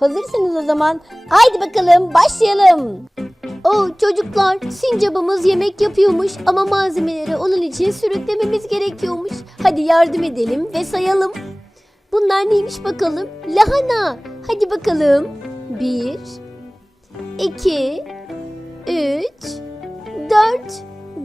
Hazırsınız o zaman. Haydi bakalım başlayalım. Oo çocuklar sincabımız yemek yapıyormuş ama malzemeleri onun için sürüklememiz gerekiyormuş. Hadi yardım edelim ve sayalım. Bunlar neymiş bakalım? Lahana. Hadi bakalım. Bir, iki, üç, dört.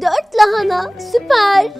Dört lahana. Süper.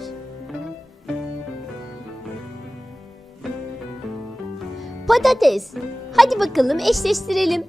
Patates. Hadi bakalım eşleştirelim.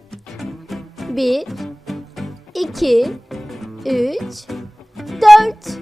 Bir, iki, üç, dört.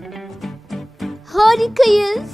Harikayız.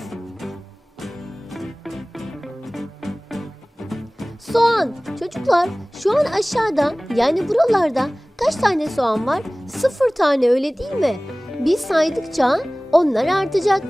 Soğan. Çocuklar şu an aşağıda yani buralarda kaç tane soğan var? Sıfır tane öyle değil mi? Biz saydıkça onlar artacak.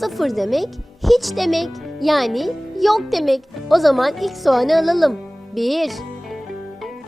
Sıfır demek hiç demek. Yani yok demek. O zaman ilk soğanı alalım. Bir,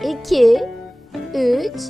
iki, üç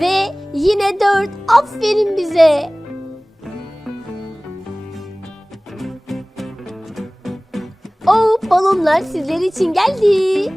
ve yine dört. Aferin bize. O balonlar sizler için geldi.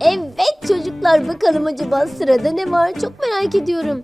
Evet çocuklar bakalım acaba sırada ne var çok merak ediyorum.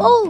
Oh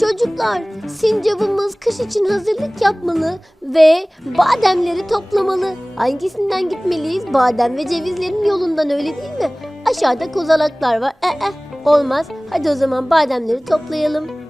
çocuklar sincabımız kış için hazırlık yapmalı ve bademleri toplamalı. Hangisinden gitmeliyiz? Badem ve cevizlerin yolundan öyle değil mi? Aşağıda kozalaklar var. Eh eh olmaz. Hadi o zaman bademleri toplayalım.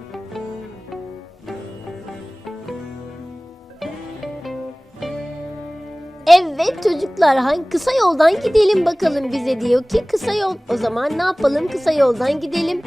Evet çocuklar hangi kısa yoldan gidelim bakalım bize diyor ki kısa yol. O zaman ne yapalım kısa yoldan gidelim.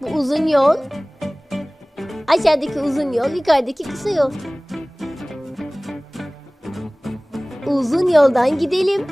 Bu uzun yol. Aşağıdaki uzun yol, yukarıdaki kısa yol. Uzun yoldan gidelim.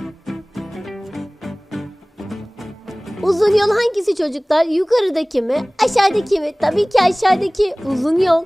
Uzun yol hangisi çocuklar? Yukarıdaki mi? Aşağıdaki mi? Tabii ki aşağıdaki uzun yol.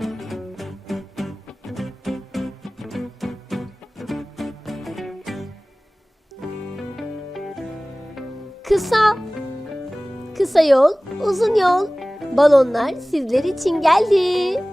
Kısa. Kısa yol, uzun yol. Balonlar sizler için geldi.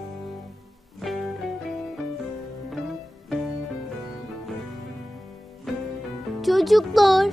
Çocuklar.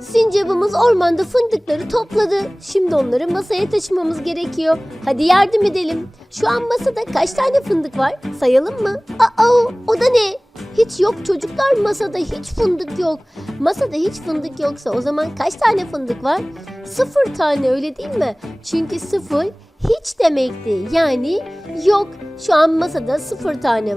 Sincabımız ormanda fındıkları topladı. Şimdi onları masaya taşımamız gerekiyor. Hadi yardım edelim. Şu an masada kaç tane fındık var? Sayalım mı? Aa, o da ne? Hiç yok çocuklar masada hiç fındık yok. Masada hiç fındık yoksa o zaman kaç tane fındık var? Sıfır tane öyle değil mi? Çünkü sıfır hiç demekti. Yani yok. Şu an masada sıfır tane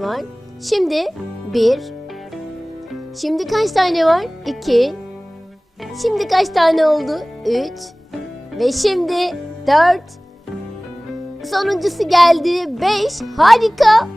var. Şimdi bir. Şimdi kaç tane var? İki. Şimdi kaç tane oldu? Üç. Ve şimdi dört. Sonuncusu geldi. Beş. Harika.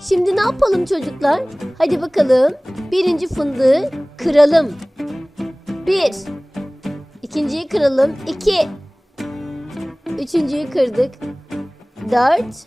Şimdi ne yapalım çocuklar? Hadi bakalım. Birinci fındığı kıralım. Bir. İkinciyi kıralım. İki. Üçüncüyü kırdık. Dört.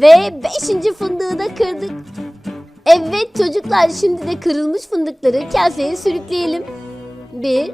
Ve beşinci fındığı da kırdık. Evet çocuklar şimdi de kırılmış fındıkları kaseye sürükleyelim. Bir,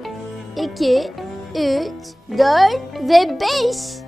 iki, üç, dört ve beş.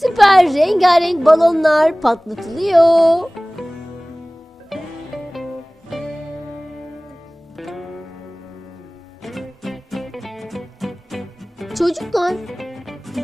Süper rengarenk balonlar patlatılıyor. Çocuklar,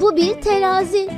bu bir terazi.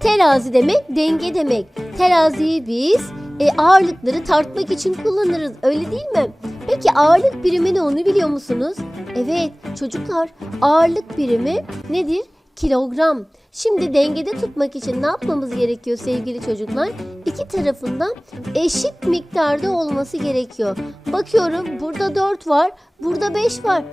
Terazi demek denge demek. Teraziyi biz e, ağırlıkları tartmak için kullanırız. Öyle değil mi? Peki ağırlık birimi ne onu biliyor musunuz? Evet çocuklar ağırlık birimi nedir? Kilogram. Şimdi dengede tutmak için ne yapmamız gerekiyor sevgili çocuklar? İki tarafından eşit miktarda olması gerekiyor. Bakıyorum burada 4 var, burada 5 var.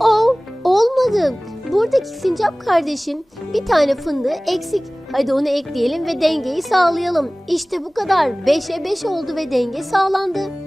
Oo, olmadı. Buradaki sincap kardeşin bir tane fındığı eksik. Hadi onu ekleyelim ve dengeyi sağlayalım. İşte bu kadar. 5'e 5 oldu ve denge sağlandı.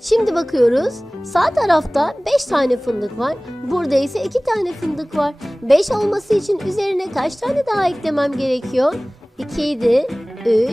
Şimdi bakıyoruz. Sağ tarafta 5 tane fındık var. Burada ise 2 tane fındık var. 5 olması için üzerine kaç tane daha eklemem gerekiyor? 2 idi. 3,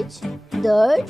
4,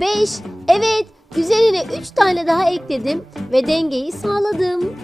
5. Evet üzerine 3 tane daha ekledim ve dengeyi sağladım.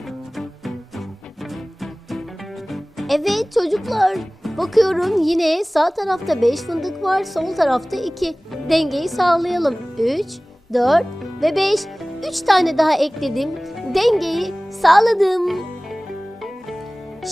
Evet çocuklar bakıyorum yine sağ tarafta 5 fındık var sol tarafta 2. Dengeyi sağlayalım. 3, 4 ve 5. 3 tane daha ekledim. Dengeyi sağladım.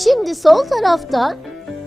Şimdi sol tarafta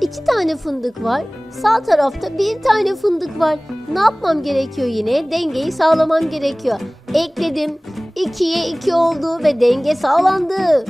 iki tane fındık var. Sağ tarafta bir tane fındık var. Ne yapmam gerekiyor yine? Dengeyi sağlamam gerekiyor. Ekledim. 2'ye 2 oldu ve denge sağlandı.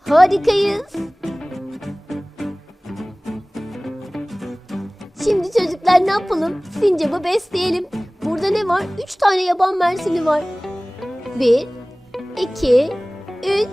Harikayız. Şimdi çocuklar ne yapalım? Sincap'ı besleyelim. Burada ne var? 3 tane yaban mersini var. 1, 2, 3.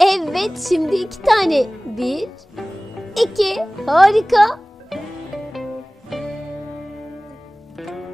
Evet şimdi iki tane. Bir, iki. Harika.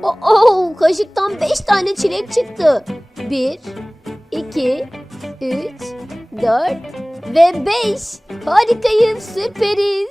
Oo, kaşıktan beş tane çilek çıktı. Bir, iki, üç, dört ve beş. Harikayız, süperiz.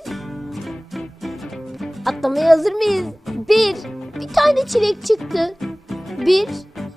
Atlamaya hazır mıyız? Bir, bir tane çilek çıktı. Bir,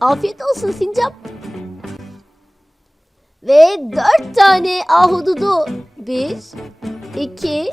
afiyet olsun sincap. Ve dört tane ahududu. Bir, iki,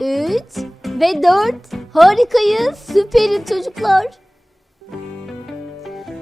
üç ve dört. Harikayız, süperiz çocuklar.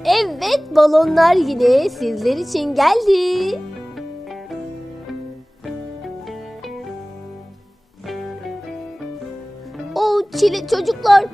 Evet, balonlar yine sizler için geldi. Çile çocuklar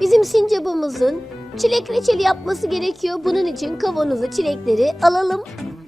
bizim sincabımızın çilek reçeli yapması gerekiyor. Bunun için kavanoza çilekleri alalım.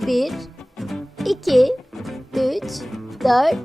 1 2 3 4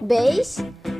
5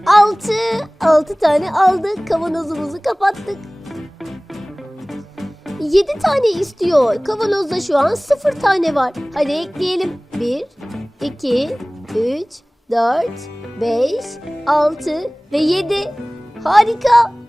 6 6 tane aldık. Kavanozumuzu kapattık. 7 tane istiyor. Kavanozda şu an 0 tane var. Hadi ekleyelim. 1 2 3 4 5 6 ve 7. Harika.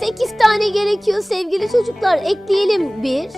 8 tane gerekiyor sevgili çocuklar. Ekleyelim. 1,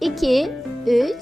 2, 3,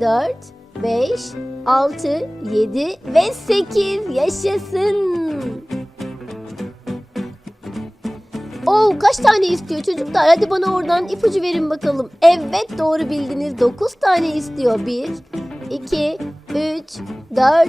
4, 5, 6, 7 ve 8. Yaşasın. Oo, kaç tane istiyor çocuklar? Hadi bana oradan ipucu verin bakalım. Evet doğru bildiniz. 9 tane istiyor. 1, 2, 3, 4,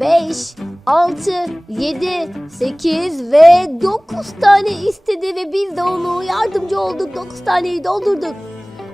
5, 6, 7, 8 ve 9 tane istedi ve biz de onu yardımcı olduk. 9 taneyi doldurduk.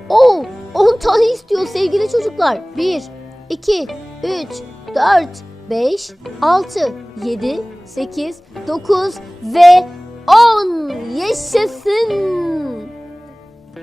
Oo, 10 tane istiyor sevgili çocuklar. 1, 2, 3, 4, 5, 6, 7, 8, 9 ve 10. Yaşasın.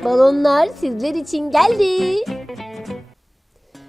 Balonlar sizler için geldi.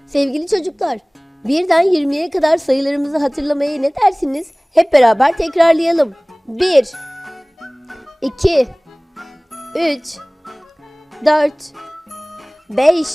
Sevgili çocuklar, birden 20'ye kadar sayılarımızı hatırlamaya ne dersiniz? Hep beraber tekrarlayalım. 1 2 3 4 5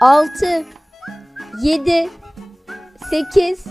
6 7 8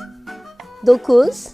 9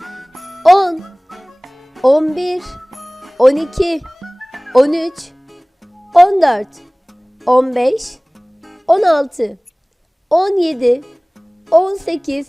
10 11 12 13 14 15 16 17 18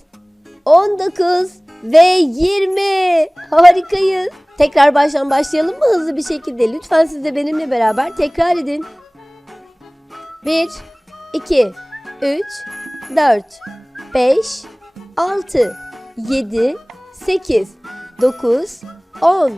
19 ve 20. Harikayız. Tekrar baştan başlayalım mı hızlı bir şekilde? Lütfen siz de benimle beraber tekrar edin. 1 2 3 4 5 6 7 8 9 10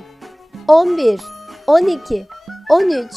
11 12 13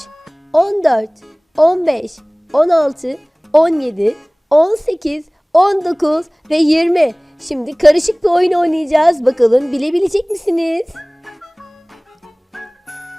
14 15 16 17 18 19 ve 20. Şimdi karışık bir oyun oynayacağız. Bakalım bilebilecek misiniz?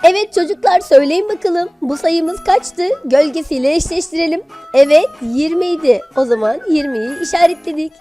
Evet çocuklar söyleyin bakalım. Bu sayımız kaçtı? Gölgesiyle eşleştirelim. Evet 20 idi. O zaman 20'yi işaretledik.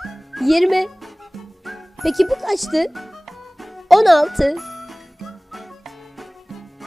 20. Peki bu kaçtı? 16.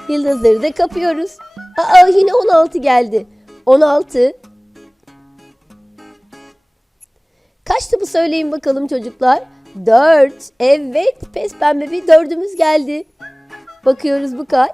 Yıldızları da kapıyoruz. Aa yine 16 geldi. 16. Kaçtı bu söyleyin bakalım çocuklar? 4. Evet pes pembe bir dördümüz geldi. Bakıyoruz bu kaç?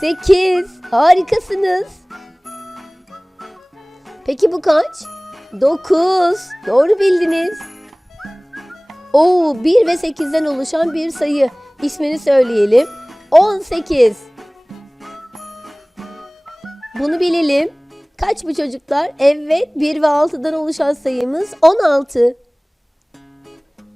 8. Harikasınız. Peki bu kaç? 9. Doğru bildiniz. Oo 1 ve 8'den oluşan bir sayı. İsmini söyleyelim. 18. Bunu bilelim. Kaç bu çocuklar? Evet 1 ve 6'dan oluşan sayımız 16.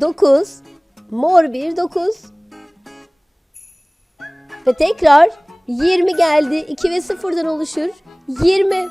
9. Mor bir 9. Ve tekrar 20 geldi. 2 ve 0'dan oluşur. 20.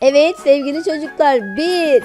Evet sevgili çocuklar 1.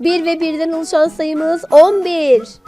1 ve 1'den oluşan sayımız 11.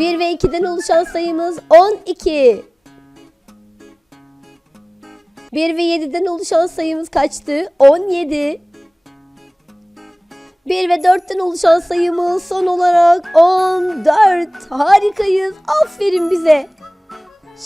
1 ve 2'den oluşan sayımız 12. 1 ve 7'den oluşan sayımız kaçtı? 17. 1 ve 4'ten oluşan sayımız son olarak 14. Harikayız. Aferin bize.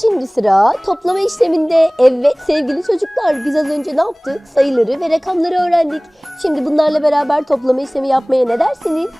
Şimdi sıra toplama işleminde. Evet sevgili çocuklar biz az önce ne yaptık? Sayıları ve rakamları öğrendik. Şimdi bunlarla beraber toplama işlemi yapmaya ne dersiniz?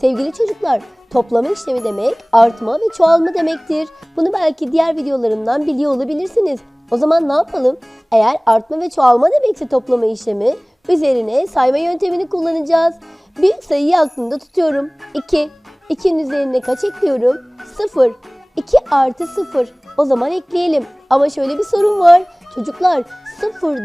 Sevgili çocuklar toplama işlemi demek artma ve çoğalma demektir. Bunu belki diğer videolarımdan biliyor olabilirsiniz. O zaman ne yapalım? Eğer artma ve çoğalma demekse toplama işlemi üzerine sayma yöntemini kullanacağız. Bir sayıyı aklımda tutuyorum. 2. 2'nin üzerine kaç ekliyorum? 0. 2 artı 0. O zaman ekleyelim. Ama şöyle bir sorun var. Çocuklar 0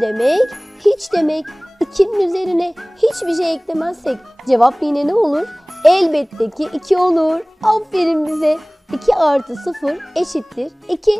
demek hiç demek. 2'nin üzerine hiçbir şey eklemezsek cevap yine ne olur? Elbette ki 2 olur. Aferin bize. 2 artı 0 eşittir 2.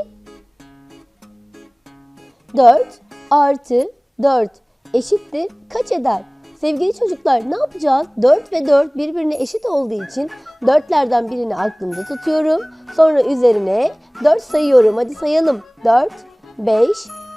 4 artı 4 eşittir kaç eder? Sevgili çocuklar ne yapacağız? 4 ve 4 birbirine eşit olduğu için 4'lerden birini aklımda tutuyorum. Sonra üzerine 4 sayıyorum. Hadi sayalım. 4, 5,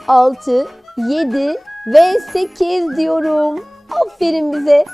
6, 7 ve 8 diyorum. Aferin bize.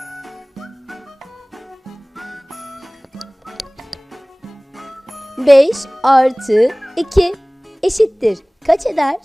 Beş artı 2 eşittir. Kaç eder?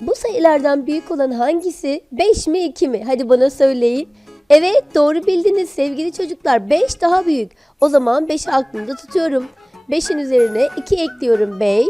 Bu sayılardan büyük olan hangisi? 5 mi 2 mi? Hadi bana söyleyin. Evet doğru bildiniz sevgili çocuklar. 5 daha büyük. O zaman 5'i aklımda tutuyorum. 5'in üzerine 2 ekliyorum. 5,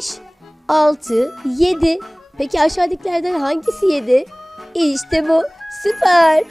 6, 7. Peki aşağıdakilerden hangisi 7? İşte bu. Süper.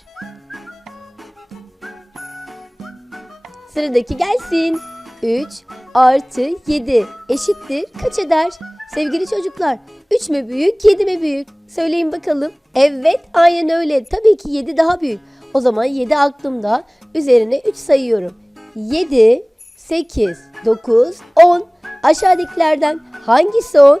Sıradaki gelsin. 3 artı 7 eşittir. Kaç eder? Sevgili çocuklar 3 mü büyük 7 mi büyük? Söyleyin bakalım. Evet aynen öyle. Tabii ki 7 daha büyük. O zaman 7 aklımda. Üzerine 3 sayıyorum. 7, 8, 9, 10. Aşağıdakilerden hangisi 10?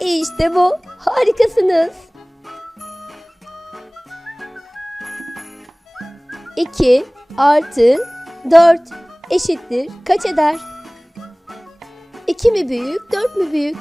İşte bu. Harikasınız. 2 artı 4 eşittir. Kaç eder? 2 mi büyük, 4 mü büyük?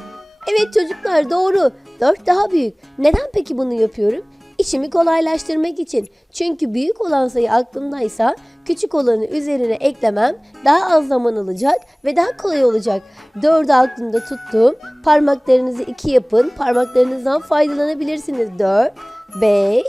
Evet çocuklar doğru. 4 daha büyük. Neden peki bunu yapıyorum? İşimi kolaylaştırmak için. Çünkü büyük olan sayı aklımdaysa küçük olanı üzerine eklemem daha az zaman alacak ve daha kolay olacak. 4'ü aklımda tuttum. Parmaklarınızı 2 yapın. Parmaklarınızdan faydalanabilirsiniz. 4, 5,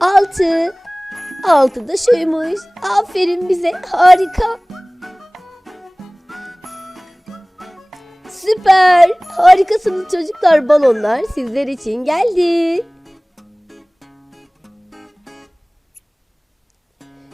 6. 6 da şuymuş. Aferin bize. Harika. Süper. Harikasınız çocuklar. Balonlar sizler için geldi.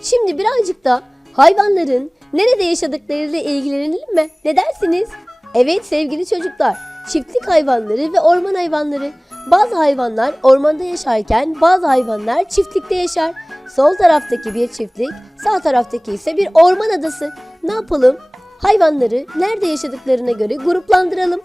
Şimdi birazcık da hayvanların nerede yaşadıklarıyla ilgilenelim mi? Ne dersiniz? Evet sevgili çocuklar. Çiftlik hayvanları ve orman hayvanları. Bazı hayvanlar ormanda yaşarken bazı hayvanlar çiftlikte yaşar. Sol taraftaki bir çiftlik, sağ taraftaki ise bir orman adası. Ne yapalım? Hayvanları nerede yaşadıklarına göre gruplandıralım.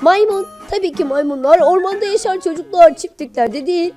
Maymun, tabii ki maymunlar ormanda yaşar çocuklar, çiftliklerde değil.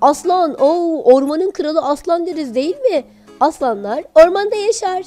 Aslan, o ormanın kralı aslan deriz değil mi? Aslanlar ormanda yaşar.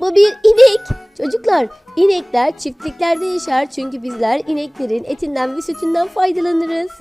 Bu bir inek. Çocuklar, inekler çiftliklerde yaşar çünkü bizler ineklerin etinden ve sütünden faydalanırız.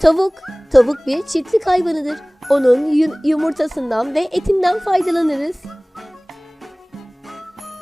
Tavuk, tavuk bir çiftlik hayvanıdır. Onun yu- yumurtasından ve etinden faydalanırız.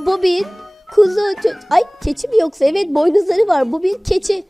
Bu bir kuzu, ay keçi mi yoksa evet boynuzları var. Bu bir keçi.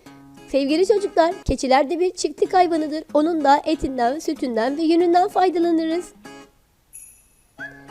Sevgili çocuklar, keçiler de bir çiftlik hayvanıdır. Onun da etinden, sütünden ve yününden faydalanırız.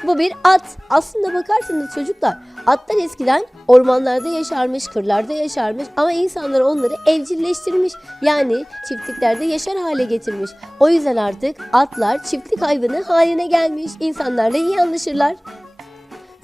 Bu bir at. Aslında bakarsanız çocuklar atlar eskiden ormanlarda yaşarmış, kırlarda yaşarmış ama insanlar onları evcilleştirmiş. Yani çiftliklerde yaşar hale getirmiş. O yüzden artık atlar çiftlik hayvanı haline gelmiş. İnsanlarla iyi anlaşırlar.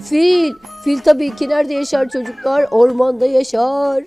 Fil. Fil tabii ki nerede yaşar çocuklar? Ormanda yaşar.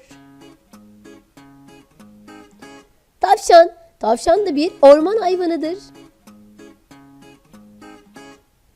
Tavşan. Tavşan da bir orman hayvanıdır.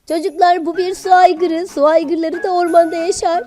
Çocuklar bu bir su aygırı. Su aygırları da ormanda yaşar.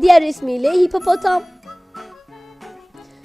Diğer ismiyle hipopotam.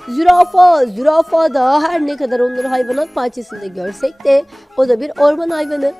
Zürafa, zürafa da her ne kadar onları hayvanat bahçesinde görsek de o da bir orman hayvanı.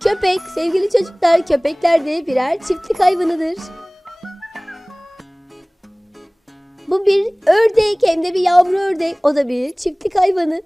Köpek, sevgili çocuklar, köpekler de birer çiftlik hayvanıdır. Bu bir ördek, hem de bir yavru ördek. O da bir çiftlik hayvanı.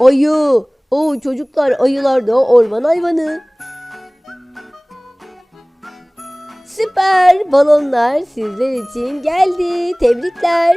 Ayı. O çocuklar ayılar da orman hayvanı. Süper balonlar sizler için geldi. Tebrikler.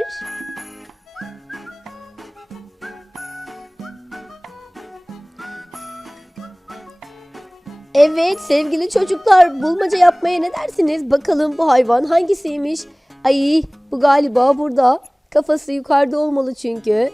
Evet sevgili çocuklar bulmaca yapmaya ne dersiniz? Bakalım bu hayvan hangisiymiş? Ay bu galiba burada. Kafası yukarıda olmalı çünkü.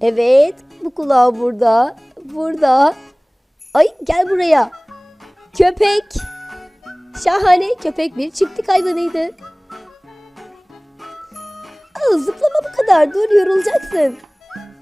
Evet bu kulağı burada. Burada. Ay gel buraya. Köpek. Şahane köpek bir çiftlik hayvanıydı. Aa, zıplama bu kadar dur yorulacaksın.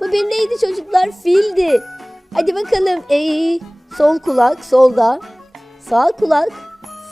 Bu bir neydi çocuklar? Fildi. Hadi bakalım. Ey, sol kulak solda. Sağ kulak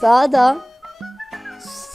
sağda.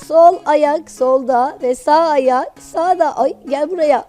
Sol ayak solda ve sağ ayak sağda. Ay gel buraya.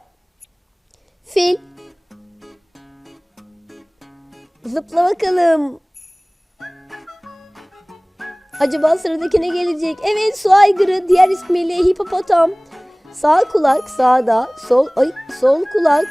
Fil. Zıpla bakalım. Acaba sıradaki ne gelecek? Evet su aygırı diğer ismiyle hipopotam. Sağ kulak sağda, sol ay sol kulak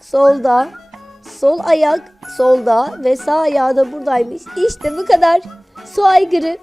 solda, sol ayak solda ve sağ ayağı da buradaymış. İşte bu kadar. Su aygırı.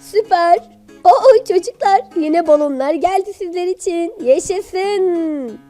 Süper. Oo çocuklar yine balonlar geldi sizler için. Yaşasın.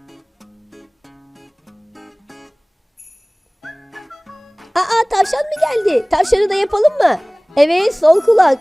Aa tavşan mı geldi? Tavşanı da yapalım mı? Evet sol kulak.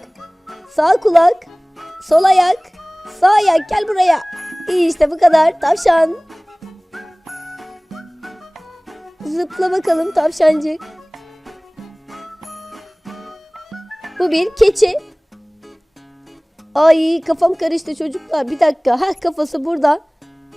Sağ kulak. Sol ayak. Sağ ayak gel buraya. İşte bu kadar tavşan. Zıpla bakalım tavşancık. Bu bir keçi. Ay kafam karıştı çocuklar. Bir dakika. Ha kafası burada.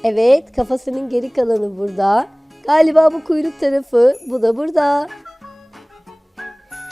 Evet kafasının geri kalanı burada. Galiba bu kuyruk tarafı. Bu da burada.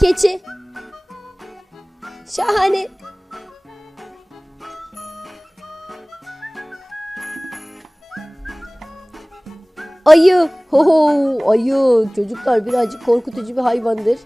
Keçi. Şahane. Ayı. Ho ho ayı. Çocuklar birazcık korkutucu bir hayvandır.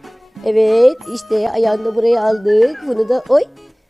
Evet işte ayağını da buraya aldık. Bunu da oy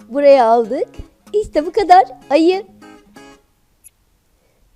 buraya aldık. İşte bu kadar ayı.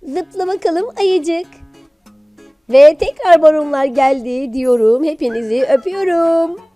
Zıpla bakalım ayıcık. Ve tekrar baronlar geldi diyorum. Hepinizi öpüyorum.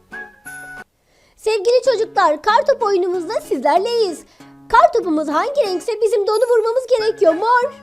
Sevgili çocuklar, kartop oyunumuzda sizlerleyiz. Kartopumuz hangi renkse bizim de onu vurmamız gerekiyor. Mor,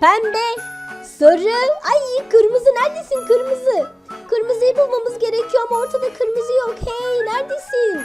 pembe, sarı, ay kırmızı neredesin kırmızı? Kırmızıyı bulmamız gerekiyor ama ortada kırmızı yok. Hey neredesin?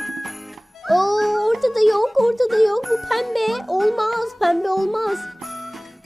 Oo, ortada yok, ortada yok. Bu pembe. Olmaz, pembe olmaz.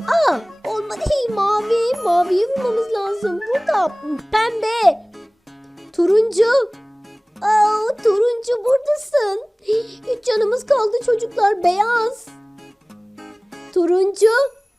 Aa, olmadı. Hey mavi, maviyi bulmamız lazım. Burada pembe, turuncu, Aa, turuncu buradasın. Üç canımız kaldı çocuklar. Beyaz. Turuncu.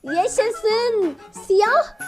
Yaşasın. Siyah.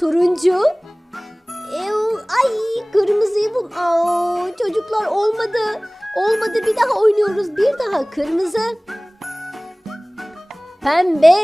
Turuncu. Ew, ay kırmızıyı bul. Aa, çocuklar olmadı. Olmadı bir daha oynuyoruz. Bir daha kırmızı. Pembe.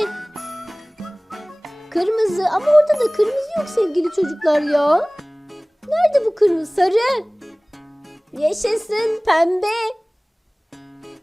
Kırmızı ama orada da kırmızı yok sevgili çocuklar ya. Nerede bu kırmızı? Sarı. Yaşasın pembe.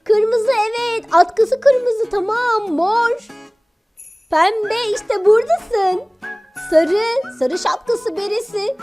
Kırmızı evet. Atkısı kırmızı tamam. Mor. Pembe işte buradasın. Sarı. Sarı şapkası beresi.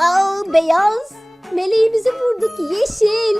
Aa, beyaz. Meleğimizi vurduk. Yeşil.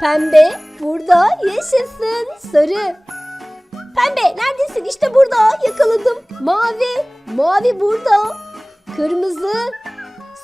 Pembe. Burada. Yaşasın. Sarı. Pembe neredesin? İşte burada. Yakaladım. Mavi. Mavi burada. Kırmızı.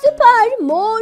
Süper. Mor.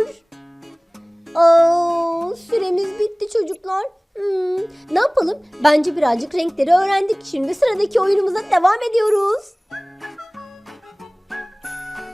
Aa, süremiz bitti çocuklar. Hmm, ne yapalım? Bence birazcık renkleri öğrendik. Şimdi sıradaki oyunumuza devam ediyoruz.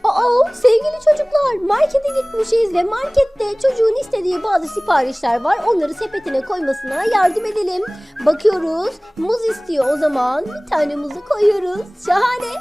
Aa, sevgili çocuklar markete gitmişiz ve markette çocuğun istediği bazı siparişler var. Onları sepetine koymasına yardım edelim. Bakıyoruz. Muz istiyor o zaman. Bir tane muzu koyuyoruz. Şahane.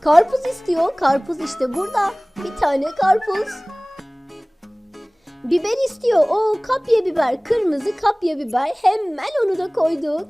Karpuz istiyor. Karpuz işte burada. Bir tane karpuz. Biber istiyor. O kapya biber. Kırmızı kapya biber. Hemen onu da koyduk.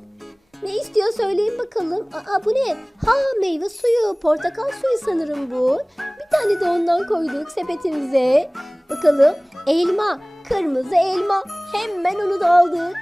Ne istiyor söyleyin bakalım. Aa bu ne? Ha meyve suyu. Portakal suyu sanırım bu. Bir tane de ondan koyduk sepetimize. Bakalım. Elma. Kırmızı elma. Hemen onu da aldık.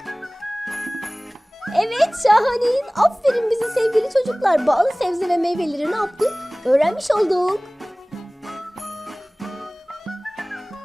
Evet şahaneyiz. Aferin bizi sevgili çocuklar. Bazı sebze ve meyveleri ne yaptık? Öğrenmiş olduk.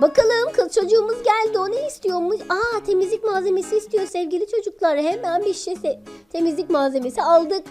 Bakalım kız çocuğumuz geldi. O ne istiyormuş? Aa temizlik malzemesi istiyor sevgili çocuklar. Hemen bir şişe temizlik malzemesi aldık.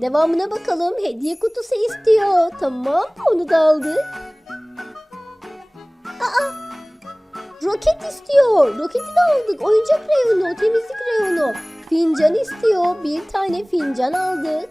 Devamına bakalım. Hediye kutusu istiyor. Tamam onu da aldık. Aa roket istiyor. Roketi de aldık. Oyuncak reyonu, temizlik reyonu. Fincan istiyor. Bir tane fincan aldık.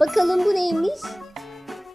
Bakalım bu neymiş?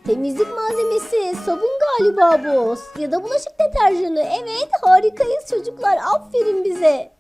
Temizlik malzemesi, sabun galiba bu. Ya da bulaşık deterjanı. Evet, harikayız çocuklar. Aferin bize.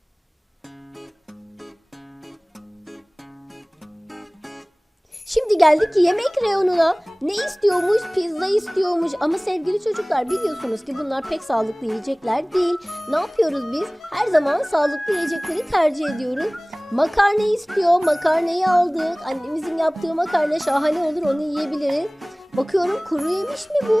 Şimdi geldik yemek reyonuna. Ne istiyormuş? Pizza istiyormuş. Ama sevgili çocuklar biliyorsunuz ki bunlar pek sağlıklı yiyecekler değil. Ne yapıyoruz biz? Her zaman sağlıklı yiyecekleri tercih ediyoruz. Makarna istiyor. Makarnayı aldık. Annemizin yaptığı makarna şahane olur. Onu yiyebiliriz. Bakıyorum kuru yemiş mi bu?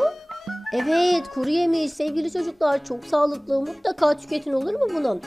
Evet kuru yemiş sevgili çocuklar çok sağlıklı mutlaka tüketin olur mu bunun?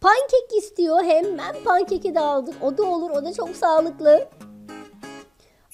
Pankek istiyor hemen pankeki de aldık o da olur o da çok sağlıklı.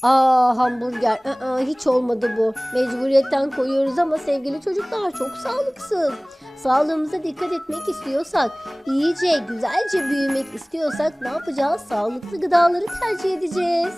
Aa hamburger ı-ı, hiç olmadı bu mecburiyetten koyuyoruz ama sevgili çocuklar çok sağlıksız. Sağlığımıza dikkat etmek istiyorsak iyice güzelce büyümek istiyorsak ne yapacağız? Sağlıklı gıdaları tercih edeceğiz.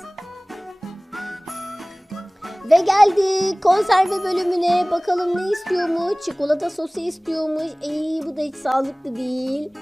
Ve geldik konserve bölümüne. Bakalım ne istiyormuş? Çikolata sosu istiyormuş. Ey bu da hiç sağlıklı değil.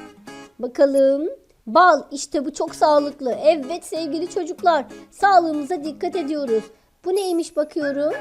Bakalım. Bal işte bu çok sağlıklı. Evet sevgili çocuklar sağlığımıza dikkat ediyoruz. Bu neymiş bakıyorum.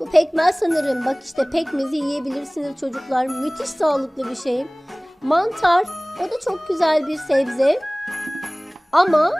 Bu pekmez sanırım. Bak işte pekmezi yiyebilirsiniz çocuklar. Müthiş sağlıklı bir şey. Mantar o da çok güzel bir sebze. Ama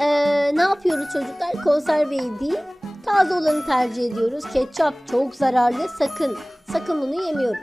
eee, ne yapıyoruz çocuklar? Konserveyi değil Taze olanı tercih ediyoruz. Ketçap çok zararlı. Sakın, sakın bunu yemiyoruz.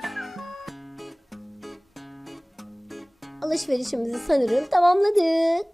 Alışverişimizi sanırım tamamladık.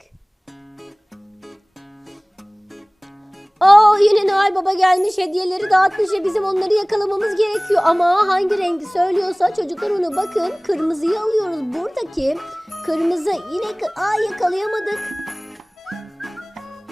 Aa yine Noel Baba gelmiş hediyeleri dağıtmış ve bizim onları yakalamamız gerekiyor. Ama hangi rengi söylüyorsa çocuklar onu bakın kırmızıyı alıyoruz. Buradaki kırmızı yine aa yakalayamadık.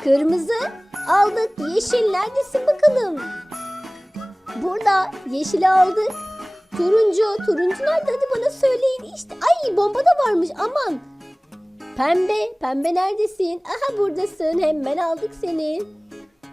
Kırmızı aldık. Yeşil neredesin bakalım? Burada yeşili aldık. Turuncu, turuncu nerede? Hadi bana söyleyin. İşte ay bomba da varmış aman. Pembe, pembe neredesin? Aha buradasın. Hemen aldık seni.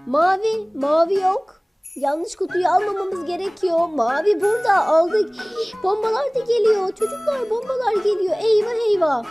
Mavi, mavi yok. Yanlış kutuyu almamamız gerekiyor. Mavi burada aldık. Bombalar da geliyor. Çocuklar bombalar geliyor. Eyvah eyvah.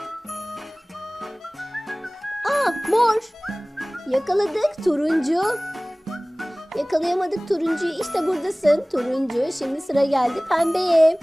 Aa mor. Yakaladık turuncu. Yakalayamadık turuncuyu. İşte buradasın turuncu. Şimdi sıra geldi pembeye.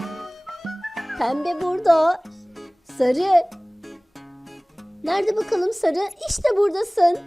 Pembe burada. Sarı. Nerede bakalım sarı? İşte buradasın.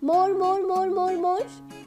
Mor mor mor mor mor.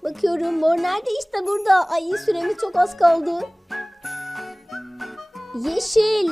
Bakıyorum mor nerede? İşte burada. Ay süremiz çok az kaldı. Yeşil.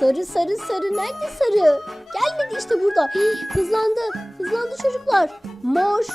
Sarı sarı sarı nerede sarı? Gelmedi işte burada. Hızlandı. Hızlandı çocuklar. Mor.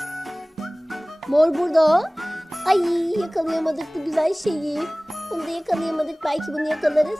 Mor burada. Ay yakalayamadık bu güzel şeyi. Bunu da yakalayamadık. Belki bunu yakalarız.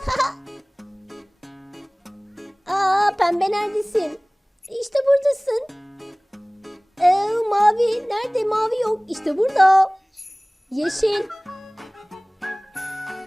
Aa pembe neredesin? İşte buradasın. Ee, mavi nerede? Mavi yok. İşte burada. Yeşil.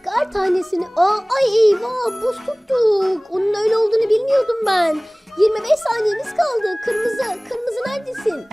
Kar tanesini. Aa, ay eyvah buz tuttuk. Onun öyle olduğunu bilmiyordum ben. 25 saniyemiz kaldı. Kırmızı. Kırmızı neredesin?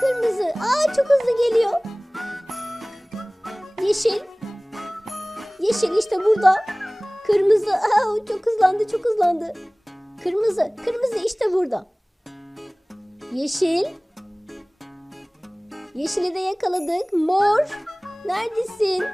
Kırmızı. Aa çok hızlı geliyor. Yeşil. Yeşil işte burada. Kırmızı. Aa, çok hızlandı çok hızlandı. Kırmızı. Kırmızı işte burada. Yeşil. Yeşili de yakaladık. Mor. Neredesin?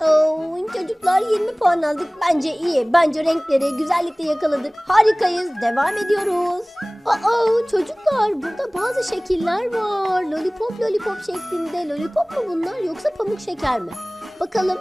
Oo, çocuklar 20 puan aldık. Bence iyi. Bence renkleri güzellikle yakaladık. Harikayız. Devam ediyoruz. Aa, çocuklar burada bazı şekiller var. Lollipop lollipop şeklinde. Lollipop mu bunlar yoksa pamuk şeker mi? Bakalım.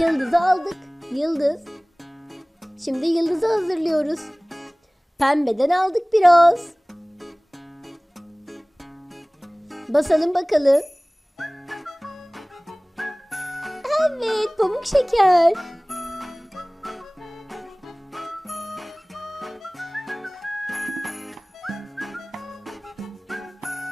Yıldızı aldık. Yıldız. Şimdi yıldızı hazırlıyoruz. Pembeden aldık biraz. Basalım bakalım. Evet, pamuk şeker.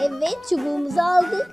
Evet, çubuğumuzu aldık.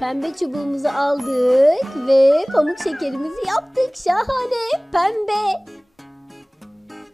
Pembe çubuğumuzu aldık ve pamuk şekerimizi yaptık. Şahane, pembe.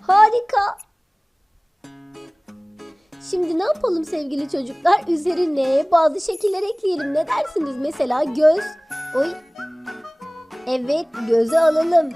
Harika. Şimdi ne yapalım sevgili çocuklar? Üzerine bazı şekiller ekleyelim. Ne dersiniz? Mesela göz. Oy. Evet, gözü alalım.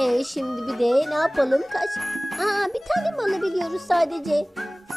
E şimdi bir de ne yapalım? Kaş. Aa, bir tane mi alabiliyoruz sadece?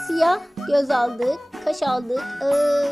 Siyah göz aldık, kaş aldık. Ee,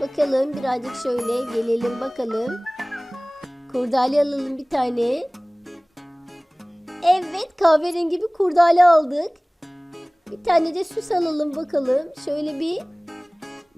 bakalım birazcık şöyle gelelim bakalım. Kurdale alalım bir tane. Evet, kahverengi bir kurdale aldık. Bir tane de süs alalım bakalım. Şöyle bir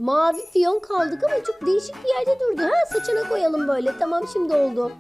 mavi fiyon kaldık ama çok değişik bir yerde durdu. Ha saçına koyalım böyle. Tamam şimdi oldu.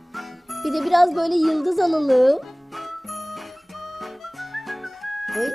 Bir de biraz böyle yıldız alalım. Oy.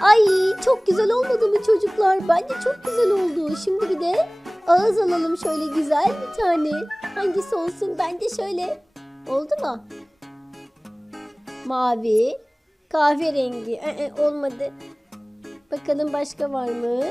Ay çok güzel olmadı mı çocuklar? Bence çok güzel oldu. Şimdi bir de ağız alalım şöyle güzel bir tane. Hangisi olsun? Bence şöyle. Oldu mu? Mavi. Kahverengi. Ee, olmadı. Bakalım başka var mı?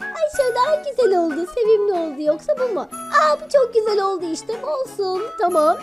Ay şöyle daha güzel oldu. Sevimli oldu. Yoksa bu mu? Aa bu çok güzel oldu işte. Olsun. Tamam.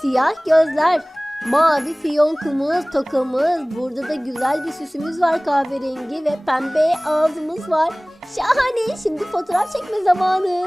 Siyah gözler. Mavi fiyonkumuz, tokamız. Burada da güzel bir süsümüz var kahverengi ve pembe ağzımız var. Şahane. Şimdi fotoğraf çekme zamanı.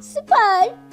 Süper.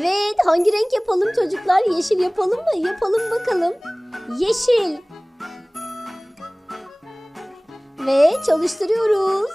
Evet, hangi renk yapalım çocuklar? Yeşil yapalım mı? Yapalım bakalım. Yeşil. Ve çalıştırıyoruz.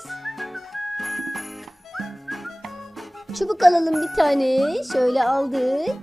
Çubuk alalım bir tane. Şöyle aldık.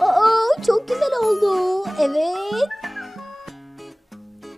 Aa, çok güzel oldu. Evet.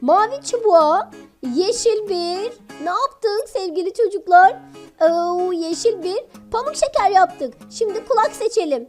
Mavi çubuğa yeşil bir ne yaptık sevgili çocuklar? Oo, yeşil bir pamuk şeker yaptık. Şimdi kulak seçelim.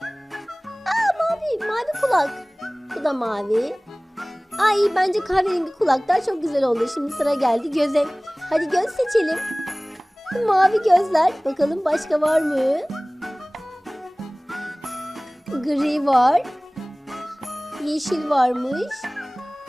Aa mavi, mavi kulak. Bu da mavi. Ay bence kahverengi kulaklar çok güzel oldu. Şimdi sıra geldi göze. Hadi göz seçelim. Mavi gözler. Bakalım başka var mı? Gri var. Yeşil varmış.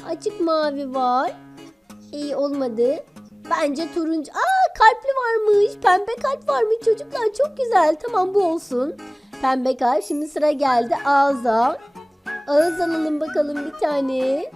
Açık mavi var. İyi olmadı. Bence turuncu. Aa kalpli varmış. Pembe kalp varmış çocuklar. Çok güzel. Tamam bu olsun. Pembe kalp. Şimdi sıra geldi ağza. Ağız alalım bakalım bir tane.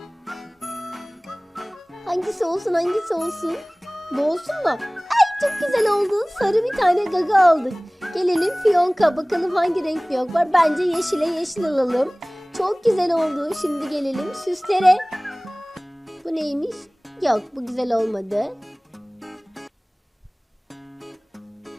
Hangisi olsun hangisi olsun? Bu olsun mu? Ay çok güzel oldu. Sarı bir tane gaga aldık. Gelelim fiyonka. Bakalım hangi renk fiyonk var. Bence yeşile yeşil alalım. Çok güzel oldu. Şimdi gelelim süslere. Bu neymiş? Yok bu güzel olmadı.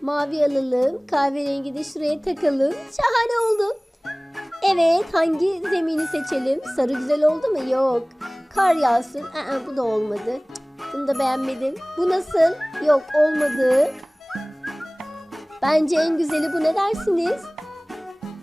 Mavi alalım. Kahverengi de şuraya takalım. Şahane oldu. Evet hangi zemini seçelim? Sarı güzel oldu mu? Yok. Kar yağsın. Aa, bu da olmadı. Bunu da beğenmedim. Bu nasıl? Yok olmadı. Bence en güzeli bu ne dersiniz?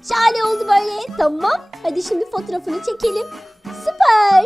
Şahane oldu böyle. Tamam. Hadi şimdi fotoğrafını çekelim. Süper.